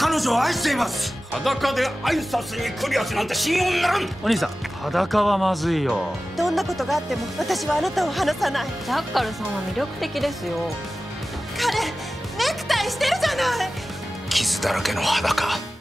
彼女を愛しています。裸で挨拶に来るやつなんて信用ならん。お兄さん裸はまずいよ。どんなことがあっても私はあなたを離さない。ジャッカルさんは魅力的ですよ。彼ネクタイしてるじゃない。傷だらけの裸。